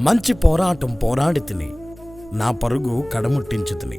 మంచి పోరాటం పోరాడి తిని నా పరుగు కడముట్టించు తిని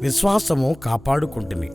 విశ్వాసము కాపాడుకుంటుని.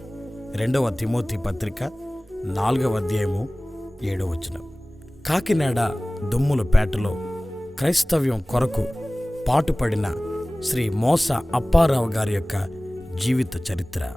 రెండవ తిమోతి పత్రిక నాలుగవ అధ్యాయము ఏడవ వచనం. కాకినాడ దుమ్ములపేటలో క్రైస్తవ్యం కొరకు పాటుపడిన శ్రీ మోస అప్పారావు గారి యొక్క జీవిత చరిత్ర.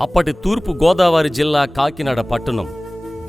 అప్పటి తూర్పు గోదావరి జిల్లా కాకినాడ పట్టణం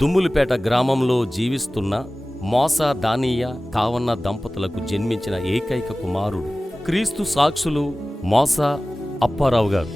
దుమ్ములపేట గ్రామంలో జీవిస్తున్న మోసా దానీయ కావన్న దంపతులకు జన్మించిన ఏకైక కుమారుడు. క్రీస్తు సాక్షులు మోసా అప్పారావు గారు.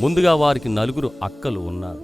ముందుగా వారికి నలుగురు అక్కలు ఉన్నారు.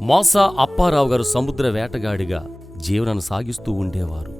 మోసా అప్పారావు గారు సముద్ర వేటగాడిగా జీవనం సాగిస్తూ ఉండేవారు.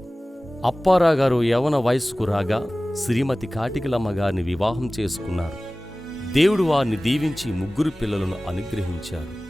అప్పారావు గారు యవన వయస్సుకు రాగా శ్రీమతి కాటికలమ్మ గారిని వివాహం చేసుకున్నారు. దేవుడు వారిని దీవించి ముగ్గురు పిల్లలను అనుగ్రహించారు.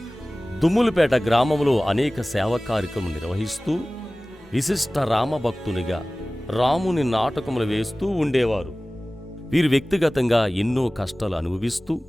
దుమ్ములపేట గ్రామంలో అనేక సేవా కార్యక్రమం నిర్వహిస్తూ విశిష్ట రామభక్తునిగా రాముని నాటకములు వేస్తూ ఉండేవారు. వీరు వ్యక్తిగతంగా ఎన్నో కష్టాలు అనుభవిస్తూ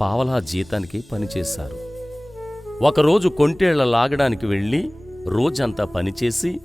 పావలా జీతానికి పనిచేశారు. ఒకరోజు కొంటేళ్ళ లాగడానికి వెళ్ళి రోజంతా పనిచేసి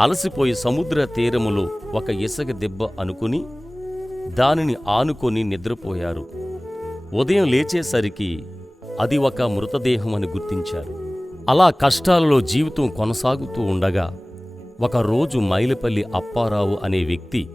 అలసిపోయి సముద్ర తీరములో ఒక ఇసగ దెబ్బ అనుకుని దానిని ఆనుకొని నిద్రపోయారు. ఉదయం లేచేసరికి అది ఒక మృతదేహం అని గుర్తించారు. అలా కష్టాలలో జీవితం కొనసాగుతూ ఉండగా ఒకరోజు మైలపల్లి అప్పారావు అనే వ్యక్తి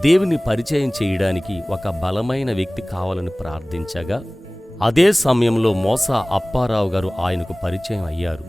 దేవుని పరిచయం చేయడానికి ఒక బలమైన వ్యక్తి కావాలని ప్రార్థించగా అదే సమయంలో మోసా అప్పారావు గారు ఆయనకు పరిచయం అయ్యారు.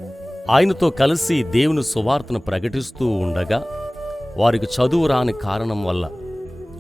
ఆయనతో కలిసి దేవుని సువార్తను ప్రకటిస్తూ ఉండగా వారికి చదువు రాని కారణం వల్ల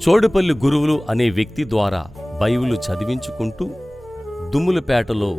చోడుపల్లి గురువులు అనే వ్యక్తి ద్వారా బైబిలు చదివించుకుంటూ దుమ్ములపేటలో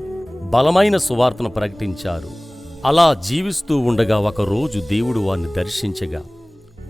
బలమైన సువార్తను ప్రకటించారు. అలా జీవిస్తూ ఉండగా ఒకరోజు దేవుడు వారిని దర్శించగా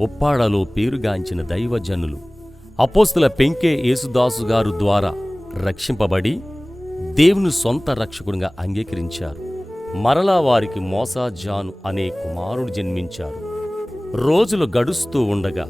ఉప్పాడలో పేరుగాంచిన దైవజనులు అపోస్తుల పెంకే యేసుదాసు గారు ద్వారా రక్షింపబడి దేవుని సొంత రక్షకుడిగా అంగీకరించారు. మరలా వారికి మోసా జాను అనే కుమారుడు జన్మించారు. రోజులు గడుస్తూ ఉండగా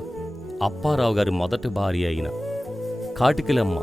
అప్పారావు గారి మొదటి భార్య అయిన కాటికిలమ్మ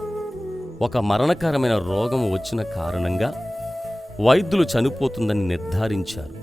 ఒక మరణకరమైన రోగం వచ్చిన కారణంగా వైద్యులు చనిపోతుందని నిర్ధారించారు.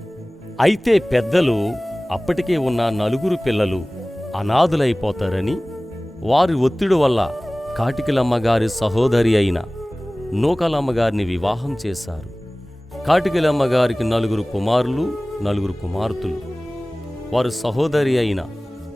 అయితే పెద్దలు అప్పటికే ఉన్న నలుగురు పిల్లలు అనాథులైపోతారని వారి ఒత్తిడి వల్ల కాటికిలమ్మగారి సహోదరి అయిన నూకలమ్మగారిని వివాహం చేశారు. కాటికిలమ్మగారికి నలుగురు కుమారులు నలుగురు కుమార్తెలు. వారి సహోదరి అయిన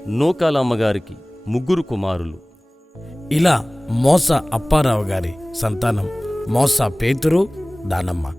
నూకాలమ్మగారికి ముగ్గురు కుమారులు. ఇలా మోస అప్పారావు గారి సంతానం మోస పేతురు దానమ్మ.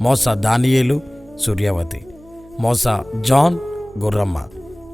మోస దానియేలు సూర్యవతి మోస జాన్ గుర్రమ్మ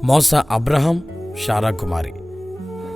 మోస అబ్రహం శారాకుమారి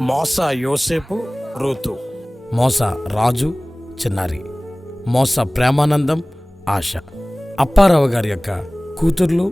మోస యోసేపు రూతు మోస రాజు చిన్నారి మోస ప్రేమానందం ఆశ. అప్పారావు గారి యొక్క కూతుర్లు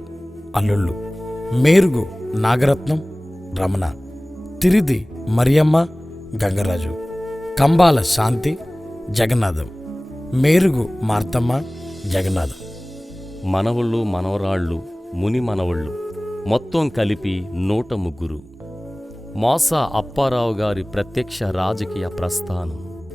అల్లుళ్ళు మేరుగు నాగరత్నం రమణ తిరిది మరియమ్మ గంగరాజు కంబాల శాంతి జగన్నాథం మేరుగు మార్తమ్మ జగన్నాథం. మనవళ్ళు మనవరాళ్ళు ముని మనవళ్ళు మొత్తం కలిపి నూట ముగ్గురు. మోసా అప్పారావు గారి ప్రత్యక్ష రాజకీయ ప్రస్థానం.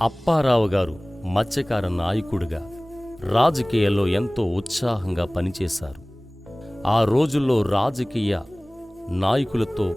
అప్పారావు గారు మత్స్యకార నాయకుడిగా రాజకీయాల్లో ఎంతో ఉత్సాహంగా పనిచేశారు. ఆ రోజుల్లో రాజకీయ నాయకులతో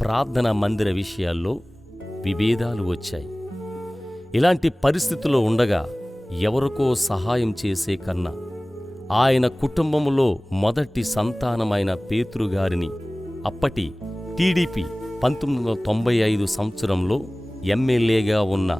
ప్రార్థన మందిర విషయాల్లో విభేదాలు వచ్చాయి. ఇలాంటి పరిస్థితుల్లో ఉండగా ఎవరికో సహాయం చేసే కన్నా ఆయన కుటుంబంలో మొదటి సంతానమైన పేతృగారిని అప్పటి టీడీపీ పంతొమ్మిది వందల తొంభై ఐదు సంవత్సరంలో ఎమ్మెల్యేగా ఉన్న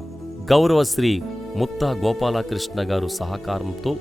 గౌరవశ్రీ ముత్తా గోపాలకృష్ణ గారు సహకారంతో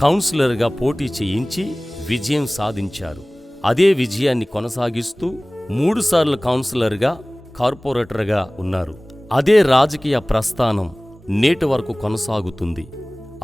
కౌన్సిలర్గా పోటీ చేయించి విజయం సాధించారు. అదే విజయాన్ని కొనసాగిస్తూ మూడుసార్లు కౌన్సిలర్గా కార్పొరేటర్గా ఉన్నారు. అదే రాజకీయ ప్రస్థానం నేటి వరకు కొనసాగుతుంది.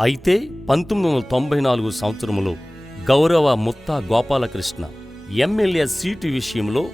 అయితే పంతొమ్మిది వందల తొంభై నాలుగు సంవత్సరంలో గౌరవ ముత్తా గోపాలకృష్ణ ఎమ్మెల్యే సీటు విషయంలో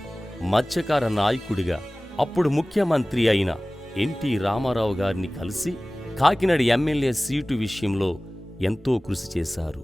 మత్స్యకార నాయకుడిగా అప్పుడు ముఖ్యమంత్రి అయిన ఎన్టీ రామారావు గారిని కలిసి కాకినాడ ఎమ్మెల్యే సీటు విషయంలో ఎంతో కృషి చేశారు.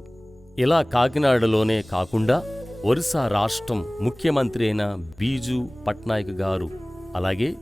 ఇలా కాకినాడలోనే కాకుండా ఒరిస్సా రాష్ట్రం ముఖ్యమంత్రి అయిన బీజు పట్నాయక్ గారు అలాగే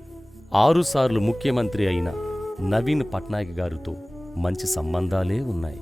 ఆరుసార్లు ముఖ్యమంత్రి అయిన నవీన్ పట్నాయక్ గారితో మంచి సంబంధాలే ఉన్నాయి.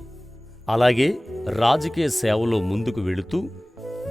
అలాగే రాజకీయ సేవలో ముందుకు వెళుతూ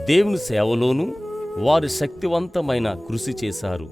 దేవుని సేవలోనూ వారి శక్తివంతమైన కృషి చేశారు.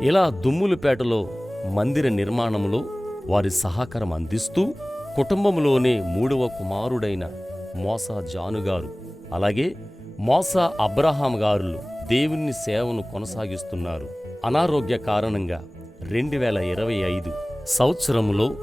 ఇలా దుమ్ములపేటలో మందిర నిర్మాణంలో వారి సహకారం అందిస్తూ కుటుంబంలోనే మూడవ కుమారుడైన మోసా జానుగారు అలాగే మోసా అబ్రహాం గారులు దేవుని సేవను కొనసాగిస్తున్నారు. అనారోగ్య కారణంగా రెండు వేల ఇరవై ఐదు సంవత్సరంలో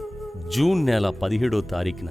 జూన్ నెల పదిహేడో తారీఖున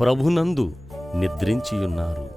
ప్రభునందు నిద్రించియున్నారు.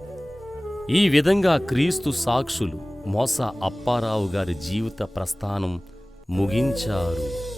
ఈ విధంగా క్రీస్తు సాక్షులు మోస అప్పారావు గారి జీవిత ప్రస్థానం ముగించారు.